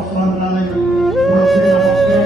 Osmanlı'nın burası bir ofiste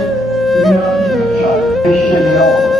dünya bir uçak. Beşi de dünya oldu.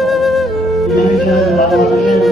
Yeni şeyler anlatacağım.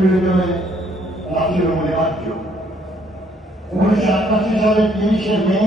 বিরোধী নাজির অনিবার্য উনিশশো আটাশি সালের তিরিশে মে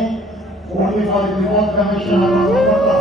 পরিবার বিপদ কমিশনের কর্মকর্তা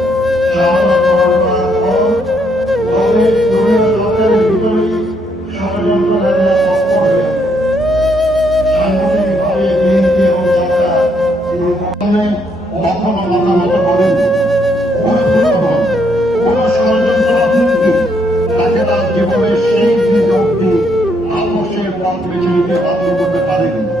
आप बेटी आप लोगों को बता देंगे